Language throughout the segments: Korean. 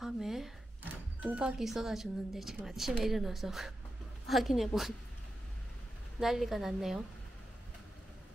밤에 우박이 쏟아졌는데 지금 아침에 일어나서 확인해본 난리가 났네요.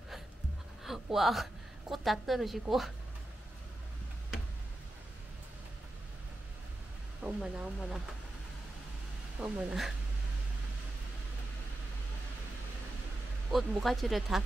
와, 꽃 다 떨어지고. 어머나, 어머나. 어머나. 꽃 모가지를 다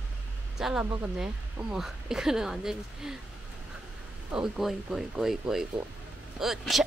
잘라 먹었네. 어머, 이거는 완전히. 어이구, 어이구, 어이구, 어이구, 어이구. 으차.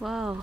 와우.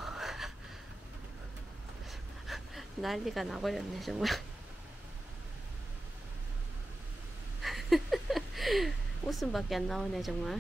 난리가 나버렸네, 정말. 웃음밖에 안 나오네, 정말.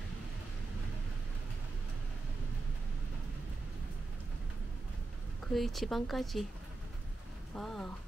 거의 지방까지. 와. 헉,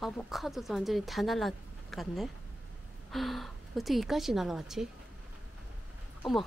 아보카도도 완전히 다 날라갔네. 헉, 어떻게 이까지 날라왔지? 어머.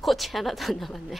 꽃이 하나도 안 남았네.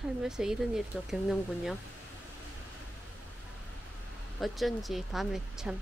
살면서 이런 일도 겪는군요. 어쩐지 밤에 참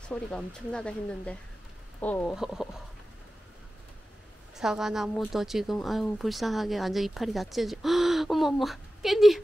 소리가 엄청나다 했는데, 오, 사과나무도 지금 아유 불쌍하게 완전 이파리 다 찢어지. 어머 어머 깻잎,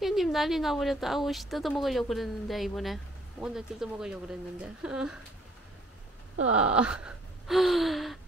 깻잎 난리 나버렸다. 아우 씨 뜯어 먹으려고 그랬는데 이번에 오늘 뜯어 먹으려고 그랬는데. 아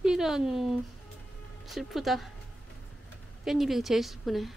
이런 슬프다. 깻잎이 제일 슬프네.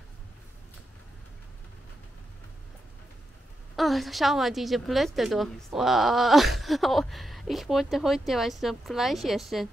Ah, mal, diese Blätter da. Wow. Ich wollte heute Fleisch essen.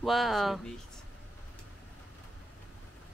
Wird nichts.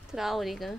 트라우리가.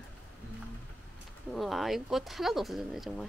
와, 이거 꽃 하나도 없어졌네, 정말.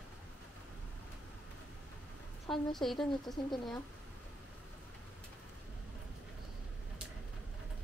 살면서 이런 일도 생기네요.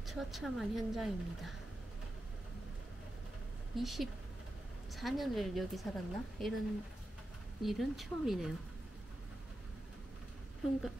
처참한 현장입니다. 24년을 여기 살았나? 이런 일은 처음이네요. 현관,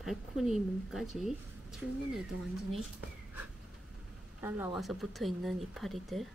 발코니 문까지 창문에도 완전히 날라와서 붙어 있는 이파리들.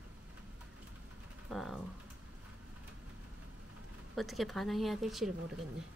와우. 어떻게 반응해야 될지를 모르겠네.